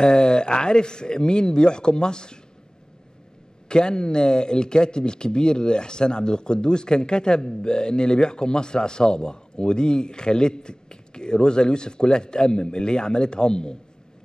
آه عارف مين بيحكم مصر؟ كان آه الكاتب الكبير إحسان عبد القدوس كان كتب إن اللي بيحكم مصر عصابة ودي خلت روزا اليوسف كلها تتأمم اللي هي عملتها امه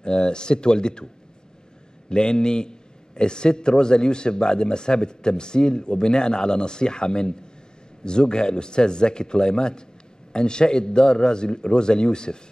آه الست والدته. لأن الست روزا اليوسف بعد ما سابت التمثيل وبناء على نصيحة من زوجها الأستاذ زكي طليمات أنشأت دار روزا اليوسف.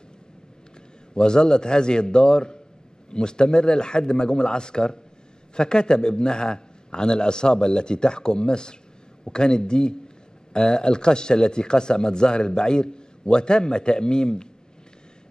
وظلت هذه الدار مستمره لحد ما جم العسكر فكتب ابنها عن العصابة التي تحكم مصر وكانت دي آه القشة التي قسمت ظهر البعير وتم تأميم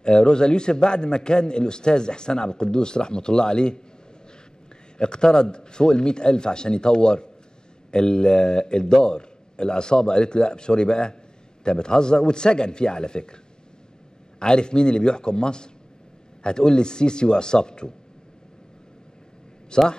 آه روزا اليوسف بعد ما كان الأستاذ إحسان عبد القدوس رحمة الله عليه اقترض فوق ال ألف عشان يطور الدار. العصابة قالت له لا سوري بقى انت بتهزر واتسجن فيها على فكرة. عارف مين اللي بيحكم مصر؟ هتقول لي السيسي وعصابته. صح؟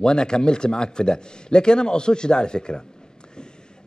وأنا كملت معاك في ده. لكن أنا ما أقصدش ده على فكرة.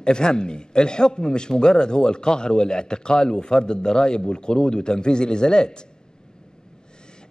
افهمني الحكم مش مجرد هو القهر والاعتقال وفرض الضرائب والقروض وتنفيذ الإزالات.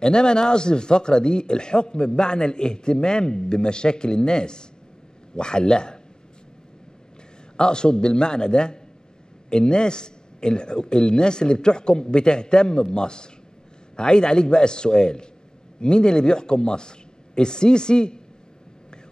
إنما أنا قصدي في الفقرة دي الحكم بمعنى الاهتمام بمشاكل الناس وحلها. أقصد بالمعنى ده الناس الناس اللي بتحكم بتهتم بمصر. هعيد عليك بقى السؤال. مين اللي بيحكم مصر؟ السيسي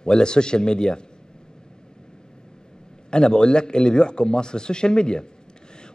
ولا السوشيال ميديا؟ أنا بقول لك اللي بيحكم مصر السوشيال ميديا.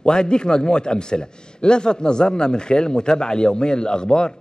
وهديك مجموعة أمثلة. لفت نظرنا من خلال المتابعة اليومية للأخبار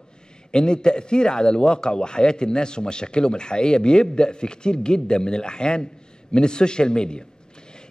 إن التأثير على الواقع وحياة الناس ومشاكلهم الحقيقية بيبدأ في كتير جدا من الأحيان من السوشيال ميديا.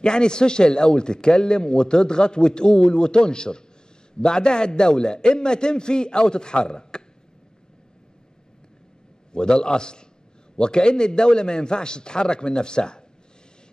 يعني السوشيال الأول تتكلم وتضغط وتقول وتنشر. بعدها الدولة إما تنفي أو تتحرك. وده الأصل. وكأن الدولة ما ينفعش تتحرك من نفسها.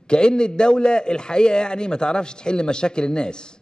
كأن الدولة الحقيقة يعني ما تعرفش تحل مشاكل الناس.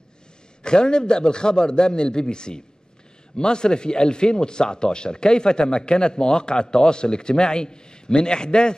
خلونا نبدأ بالخبر ده من البي بي سي. مصر في 2019 كيف تمكنت مواقع التواصل الاجتماعي من إحداث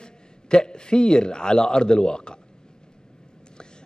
تأثير على أرض الواقع؟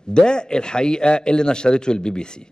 ده الحقيقة اللي نشرته البي بي سي.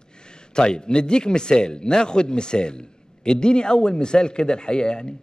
طيب نديك مثال ناخد مثال. اديني أول مثال كده الحقيقة يعني.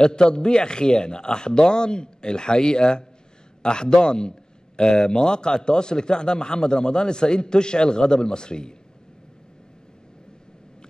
التطبيع خيانة أحضان الحقيقة أحضان آه مواقع التواصل الاجتماعي أحضان محمد رمضان الإسرائيليين تشعل غضب المصريين.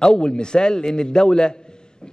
أول مثال إن الدولة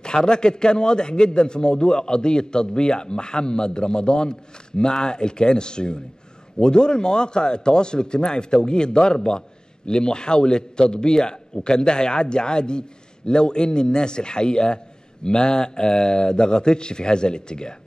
اتحركت كان واضح جدا في موضوع قضية تطبيع محمد رمضان مع الكيان الصهيوني. ودور المواقع التواصل الاجتماعي في توجيه ضربة لمحاولة تطبيع وكان ده هيعدي عادي لو إن الناس الحقيقة ما آه ضغطتش في هذا الاتجاه.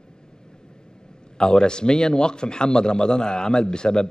أهو رسميا وقف محمد رمضان على العمل بسبب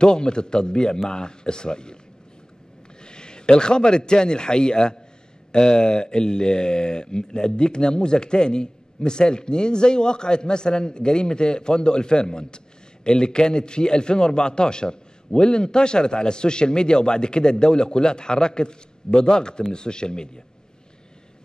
تهمة التطبيع مع إسرائيل. الخبر الثاني الحقيقة آه أديك نموذج تاني مثال اتنين زي وقعة مثلا جريمة فندق الفيرمونت اللي كانت في 2014 واللي انتشرت على السوشيال ميديا وبعد كده الدولة كلها اتحركت بضغط من السوشيال ميديا.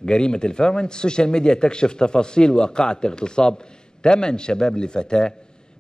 جريمة الفيرمونت السوشيال ميديا تكشف تفاصيل واقعة اغتصاب ثمان شباب لفتاة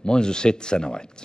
منذ ست سنوات.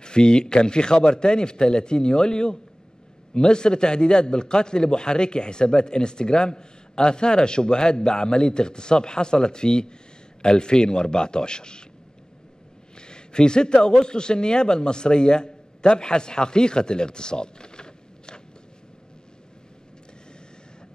في كان في خبر تاني في 30 يوليو مصر تهديدات بالقتل لمحركي حسابات انستجرام آثار شبهات بعملية اغتصاب حصلت في 2014 في 6 أغسطس النيابة المصرية تبحث حقيقة الاغتصاب.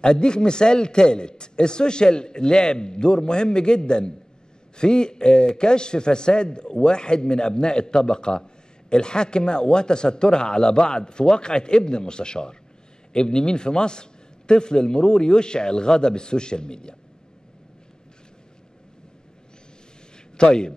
أديك مثال ثالث السوشيال لعب دور مهم جدا في كشف فساد واحد من أبناء الطبقة الحاكمة وتسترها على بعض في واقعة ابن المستشار ابن مين في مصر؟ طفل المرور يشعل غضب السوشيال ميديا. طيب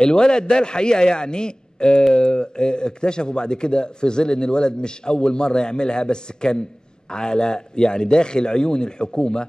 الولد ده الحقيقة يعني آه آه اكتشفوا بعد كده في ظل إن الولد مش أول مرة يعملها بس كان على يعني داخل عيون الحكومة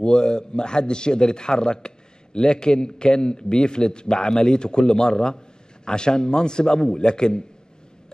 ومحدش يقدر يتحرك لكن كان بيفلت بعمليته كل مرة عشان منصب أبوه. لكن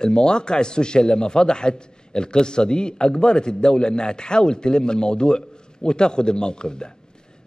المواقع السوشيال لما فضحت القصة دي أجبرت الدولة إنها تحاول تلم الموضوع وتاخد الموقف ده.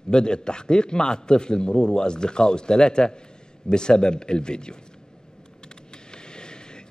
بدء التحقيق مع الطفل المرور واصدقائه الثلاثة بسبب الفيديو.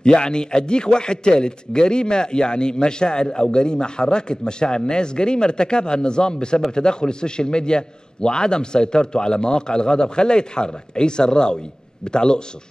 يعني أديك واحد ثالث جريمة يعني مشاعر أو جريمة حركت مشاعر ناس جريمة ارتكبها النظام بسبب تدخل السوشيال ميديا وعدم سيطرته على مواقع الغضب. خلاه يتحرك. عيسى الراوي بتاع الأقصر.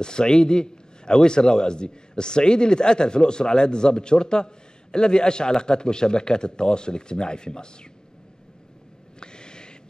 الصعيدي عويس الراوي قصدي. الصعيدي اللي اتقتل في الأقصر على يد ضابط شرطة الذي أشعل قتله شبكات التواصل الاجتماعي في مصر.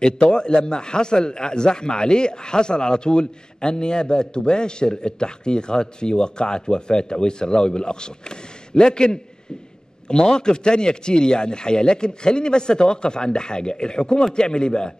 التو... لما حصل زحمة عليه حصل على طول النيابة تباشر التحقيقات في واقعة وفاة عويس الراوي بالأقصر. لكن مواقف تانية كتير يعني الحقيقة. لكن خليني بس أتوقف عند حاجة. الحكومة بتعمل إيه بقى؟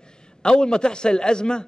أول ما تحصل الأزمة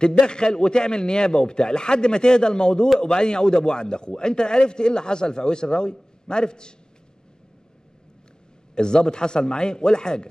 تتدخل وتعمل نيابة وبتاع لحد ما تهدى الموضوع وبعدين يعود أبوه عند أخوه. أنت عرفت إيه اللي حصل في عويس الراوي؟ ما عرفتش. الضابط حصل معاه ولا حاجة.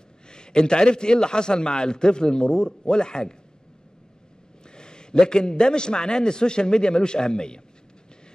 انت عرفت إيه اللي حصل مع الطفل المرور؟ ولا حاجة. لكن ده مش معناه إن السوشيال ميديا ملوش أهمية.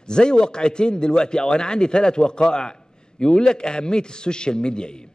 زي واقعتين دلوقتي أو أنا عندي ثلاث وقائع يقول لك أهمية السوشيال ميديا إيه.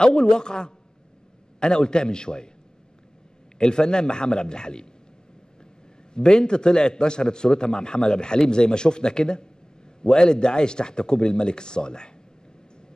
أول واقعة أنا قلتها من شوية. الفنان محمد عبد الحليم. بنت طلعت نشرت صورتها مع محمد عبد الحليم زي ما شفنا كده وقالت ده عايش تحت كوبري الملك الصالح.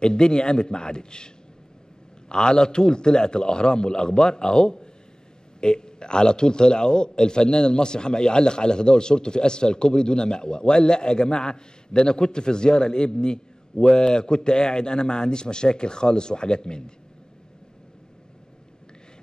الدنيا قامت ما عادتش على طول طلعت الأهرام والاخبار أهو. إيه على طول طلع أهو. الفنان المصري محمد يعلق على تداول صورته في أسفل الكوبري دون مأوى. وقال لا يا جماعة ده أنا كنت في زيارة لابني وكنت قاعد أنا ما عنديش مشاكل خالص وحاجات من دي.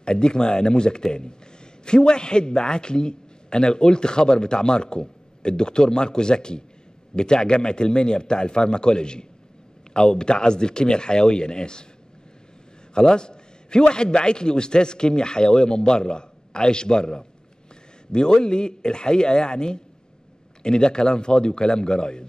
أديك نموذج تاني. في واحد بعت لي أنا قلت خبر بتاع ماركو الدكتور ماركو زكي بتاع جامعة المنيا بتاع ال pharmacology أو بتاع قصدي الكيمياء الحيوية أنا آسف. خلاص؟ في واحد باعت لي أستاذ كيمياء حيوية من بره عايش بره بيقول لي الحقيقة يعني إن ده كلام فاضي وكلام جرايد.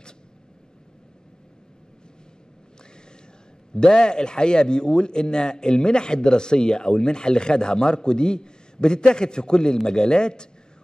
ده الحقيقة بيقول إن المنح الدراسية أو المنحة اللي خدها ماركو دي بتتاخد في كل المجالات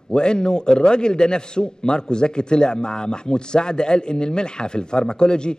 وإنه الراجل ده نفسه ماركو زكي طلع مع محمود سعد قال إن المنحة في ال pharmacology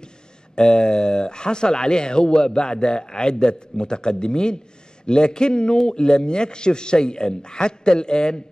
حصل عليها هو بعد عدة متقدمين لكنه لم يكشف شيئا حتى الآن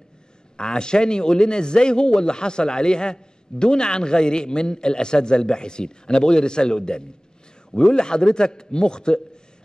عشان يقول لنا إزاي هو اللي حصل عليها دون عن غيره من الأساتذة الباحثين. أنا بقول الرسالة اللي قدامي. ويقول لحضرتك مخطئ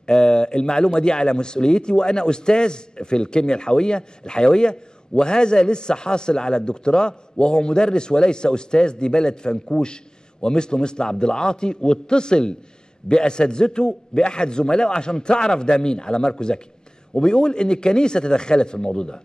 آه المعلومة دي على مسؤوليتي وأنا أستاذ في الكيمياء الحيوية الحيوية وهذا لسه حاصل على الدكتوراه وهو مدرس وليس أستاذ دي بلد فنكوش ومثله مثل عبد العاطي واتصل بأساتذته بأحد زملائه عشان تعرف ده مين على ماركو زكي. وبيقول إن الكنيسة تدخلت في الموضوع ده.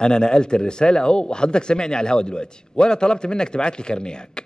أنا نقلت الرسالة أهو وحضرتك سامعني على الهوا دلوقتي. وأنا طلبت منك تبعت لي كارنيهك.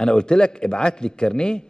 أنا قلت لك ابعت لي الكارنيه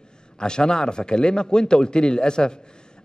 عشان أعرف أكلمك وأنت قلت لي للأسف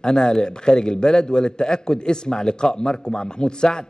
أنا خارج البلد وللتأكد اسمع لقاء ماركو مع محمود سعد.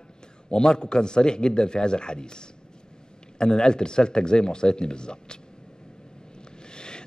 وماركو كان صريح جدا في هذا الحديث. أنا نقلت رسالتك زي ما وصلتني بالظبط.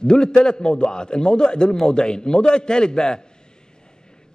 دول الثلاث موضوعات. الموضوع دول موضوعين الموضوع الثالث بقى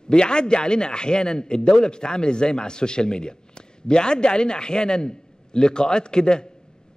بيعدي علينا أحيانا الدولة بتتعامل إزاي مع السوشيال ميديا؟ بيعدي علينا أحيانا لقاءات كده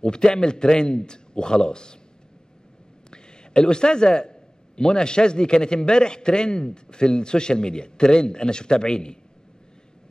وبتعمل ترند وخلاص. الأستاذة منى الشاذلي كانت امبارح ترند في السوشيال ميديا. ترند أنا شفتها بعيني.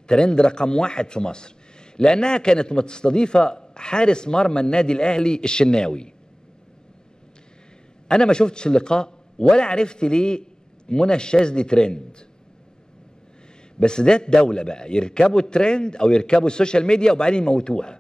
ترند رقم واحد في مصر. لأنها كانت مستضيفة حارس مرمى النادي الأهلي الشناوي. أنا ما شفتش اللقاء ولا عرفت ليه منى الشاذلي ترند. بس ده الدولة بقى يركبوا الترند أو يركبوا السوشيال ميديا وبعدين يموتوها.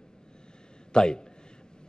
طيب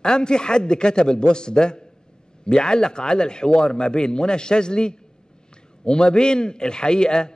قام في حد كتب ال post ده بيعلق على الحوار ما بين منى الشاذلي وما بين الحقيقة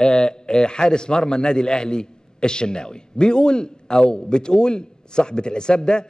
آآ آآ حارس مرمى النادي الأهلي الشناوي؟ بيقول أو بتقول صاحبة الحساب ده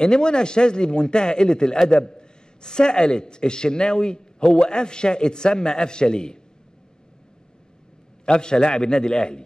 إن منى الشاذلي بمنتهى قلة الأدب سألت الشناوي هو قفشة اتسمى قفشة ليه؟ قفشة لاعب النادي الأهلي.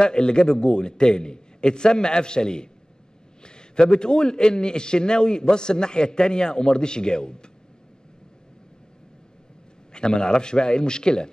اللي جاب الجول الثاني اتسمى قفشة ليه؟ فبتقول إن الشناوي بص الناحية الثانية وما رضيش يجاوب. إحنا ما نعرفش بقى إيه المشكلة.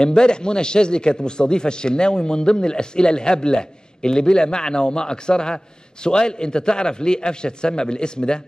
إمبارح منى الشاذلي كانت مستضيفة الشناوي من ضمن الأسئلة الهبلة اللي بلا معنى وما أكثرها سؤال انت تعرف ليه قفشة اتسمى بالاسم ده؟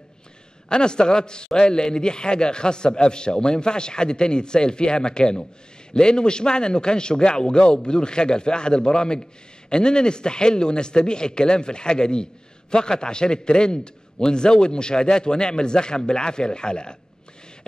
أنا استغربت السؤال لأن دي حاجة خاصة بقفشة وما ينفعش حد تاني يتسأل فيها مكانه لأنه مش معنى إنه كان شجاع وجاوب بدون خجل في أحد البرامج إننا نستحل ونستبيح الكلام في الحاجة دي فقط عشان الترند ونزود مشاهدات ونعمل زخم بالعافية للحلقة.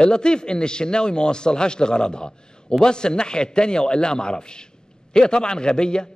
اللطيف إن الشناوي ما وصلهاش لغرضها وبص الناحية التانية وقال لها معرفش هي طبعا غبية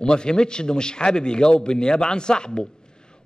وما فهمتش إنه مش حابب يجاوب بالنيابة عن صاحبه.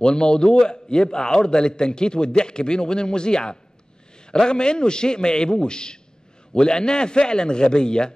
والموضوع يبقى عرضة للتنكيت والضحك بينه وبين المذيعة. رغم إنه الشيء ما يعيبوش ولأنها فعلا غبية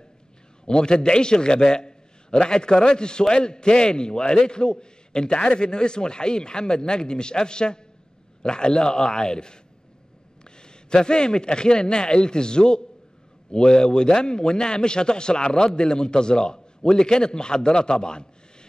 وما بتدعيش الغباء راحت كررت السؤال تاني وقالت له أنت عارف إنه اسمه الحقيقي محمد مجدي مش قفشة؟ راح قال لها آه عارف. ففهمت أخيرا إنها قليله الذوق ودم وإنها مش هتحصل على الرد اللي منتظراه واللي كانت محضراه طبعا.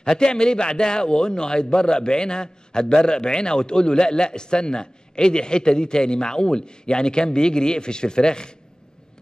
هتعمل إيه بعدها؟ وإنه هيتبرق بعينها هتبرق بعينها وتقول له لا لا استنى عيد الحتة دي تاني معقول؟ يعني كان بيجري يقفش في الفراخ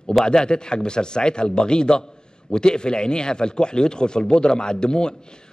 وبعدها تضحك بسرسعتها البغيضة وتقفل عينيها فالكحل يدخل في البودرة مع الدموع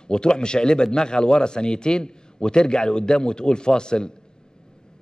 وتروح مشقلبة دماغها لورا ثانيتين وترجع لقدام وتقول فاصل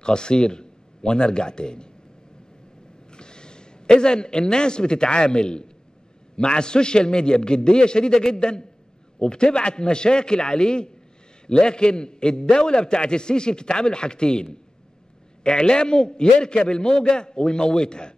قصير ونرجع تاني. اذا الناس بتتعامل مع السوشيال ميديا بجدية شديدة جدا. وبتبعت مشاكل عليه لكن الدولة بتاعت السيسي بتتعامل بحاجتين إعلامه يركب الموجة ويموتها.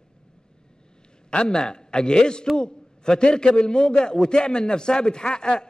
أما أجهزته فتركب الموجة وتعمل نفسها بتحقق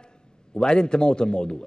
وبعدين تموت الموضوع.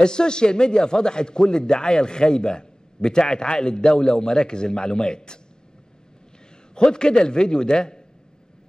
السوشيال ميديا فضحت كل الدعاية الخايبة بتاعت عقل الدولة ومراكز المعلومات. خد كده الفيديو ده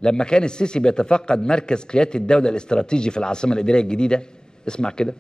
لما كان السيسي بيتفقد مركز قيادة الدولة الاستراتيجي في العاصمة الإدارية الجديدة. اسمع كده.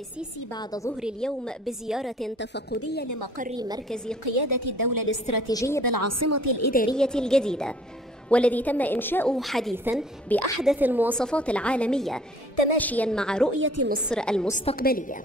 السيسي بعد ظهر اليوم بزيارة تفقدية لمقر مركز قيادة الدولة الاستراتيجي بالعاصمة الإدارية الجديدة والذي تم إنشاؤه حديثا بأحدث المواصفات العالمية تماشيا مع رؤية مصر المستقبلية.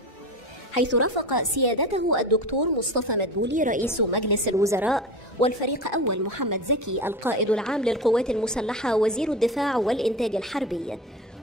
حيث رافق سيادته الدكتور مصطفى مدبولي رئيس مجلس الوزراء والفريق أول محمد زكي القائد العام للقوات المسلحة وزير الدفاع والإنتاج الحربي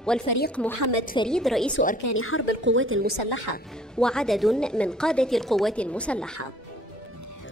والفريق محمد فريد رئيس أركان حرب القوات المسلحة وعدد من قادة القوات المسلحة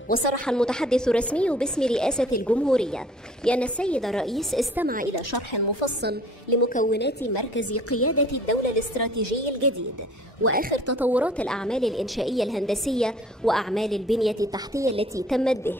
وصرح المتحدث الرسمي باسم رئاسة الجمهورية بأن السيد الرئيس استمع إلى شرح مفصل لمكونات مركز قيادة الدولة الاستراتيجي الجديد وآخر تطورات الأعمال الإنشائية الهندسية وأعمال البنية التحتية التي تمت به.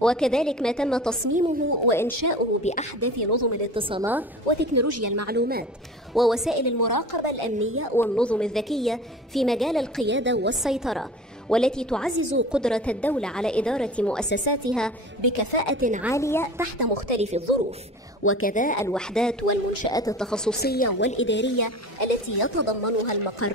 وكذلك ما تم تصميمه وإنشاؤه بأحدث نظم الاتصالات وتكنولوجيا المعلومات ووسائل المراقبة الأمنية والنظم الذكية في مجال القيادة والسيطرة والتي تعزز قدرة الدولة على إدارة مؤسساتها بكفاءة عالية تحت مختلف الظروف وكذا الوحدات والمنشآت التخصصية والإدارية التي يتضمنها المقر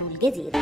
الجديد.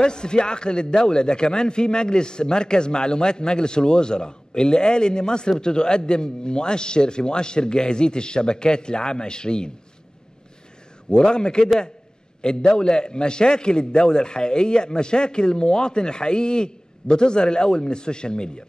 بس في عقل للدولة ده كمان في مجلس مركز معلومات مجلس الوزراء اللي قال إن مصر بتقدم مؤشر في مؤشر جاهزية الشبكات لعام 20 ورغم كده الدولة مشاكل الدولة الحقيقية مشاكل المواطن الحقيقي بتظهر الأول من السوشيال ميديا.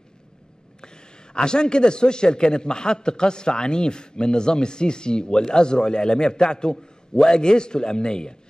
عشان كده السوشيال كانت محط قصف عنيف من نظام السيسي والأذرع الإعلامية بتاعته وأجهزته الأمنية.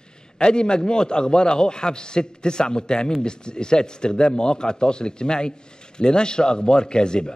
ادي مجموعة أخبار اهو حبس ست تسع متهمين باساءة استخدام مواقع التواصل الاجتماعي لنشر أخبار كاذبة.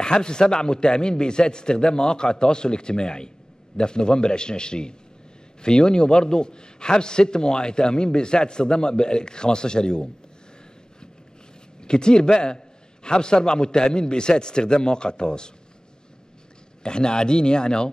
حبس سبع متهمين باساءة استخدام مواقع التواصل الاجتماعي. ده في نوفمبر 2020 في يونيو برضو حبس ست متهمين باساءة استخدام ب- 15 يوم. كتير بقى حبس أربع متهمين باساءة استخدام مواقع التواصل. إحنا قاعدين يعني اهو.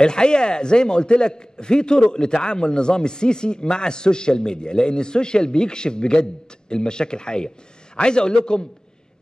الحقيقة زي ما قلت لك في طرق لتعامل نظام السيسي مع السوشيال ميديا لأن السوشيال بيكشف بجد المشاكل الحقيقية. عايز أقول لكم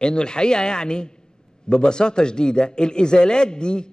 إنه الحقيقة يعني ببساطة شديدة الإزالات دي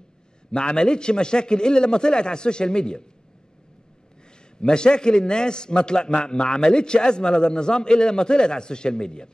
ما عملتش مشاكل إلا لما طلعت على السوشيال ميديا. مشاكل الناس ما, طلع ما, ما عملتش أزمة لدى النظام إلا لما طلعت على السوشيال ميديا.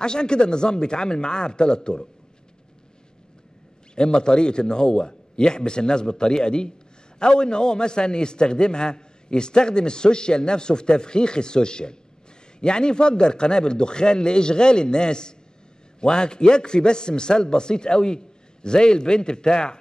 عشان كده النظام بيتعامل معاها بثلاث طرق. إما طريقة إن هو يحبس الناس بالطريقة دي أو إن هو مثلا يستخدمها يستخدم السوشيال نفسه في تفخيخ السوشيال. يعني يفجر قنابل دخان لإشغال الناس. ويكفي بس مثال بسيط قوي زي البنت بتاع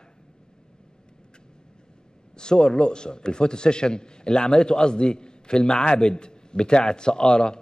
صور الأقصر ال photo session اللي عملته قصدي في المعابد بتاعة سقارة.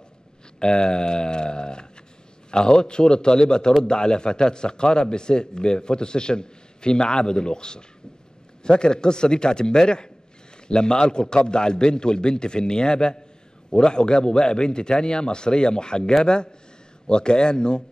آه اهو صورة طالبة ترد على فتاة سقارة ب photo session في معابد الأقصر. فاكر القصة دي بتاعت امبارح؟ لما ألقوا القبض على البنت والبنت في النيابة وراحوا جابوا بقى بنت تانية مصرية محجبة وكأنه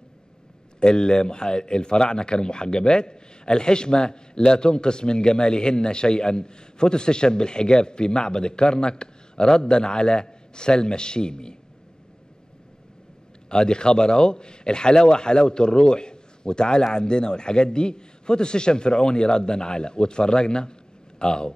المح... الفراعنة كانوا محجبات. الحشمة لا تنقص من جمالهن شيئا. photo session بالحجاب في معبد الكرنك ردا على سلمى الشيمي. ادي خبر أهو. الحلاوة حلاوة الروح. وتعالى عندنا والحاجات دي. photo session فرعوني ردا على واتفرجنا آهو.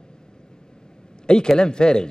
أي كلام فارغ.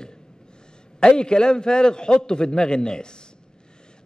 أي كلام فارغ حطه في دماغ الناس.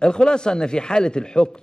الخلاصة إن في حالة الحكم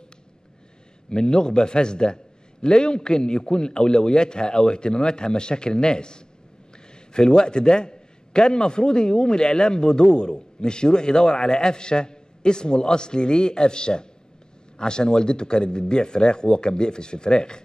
من نخبة فاسدة لا يمكن يكون أولوياتها أو اهتماماتها مشاكل الناس. في الوقت ده كان مفروض يقوم الإعلام بدوره مش يروح يدور على قفشة اسمه الأصلي ليه قفشة عشان والدته كانت بتبيع فراخ وهو كان بيقفش في الفراخ.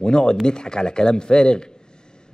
ونقعد نضحك على كلام فارغ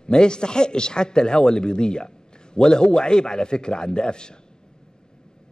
ما يستحقش حتى الهوى اللي بيضيع ولا هو عيب على فكرة عند قفشة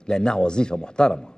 لأنها وظيفة محترمة.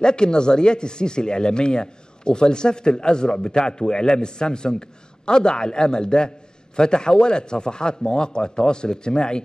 لكن نظريات السيسي الإعلامية وفلسفة الازرع بتاعته وإعلام السامسونج أضع الأمل ده فتحولت صفحات مواقع التواصل الاجتماعي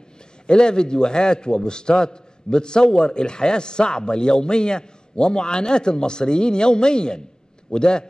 إلى فيديوهات وبوستات بتصور الحياة الصعبة اليومية ومعاناة المصريين يوميا وده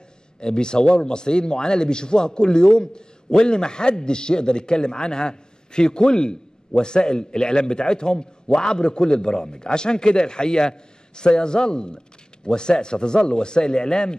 بيصوروا المصريين المعاناه اللي بيشوفوها كل يوم واللي محدش يقدر يتكلم عنها في كل وسائل الإعلام بتاعتهم وعبر كل البرامج. عشان كده الحقيقة سيظل وسائل ستظل وسائل الإعلام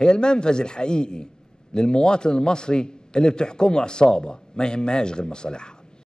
هي المنفذ الحقيقي للمواطن المصري اللي بتحكمه عصابة ما يهمهاش غير مصالحها.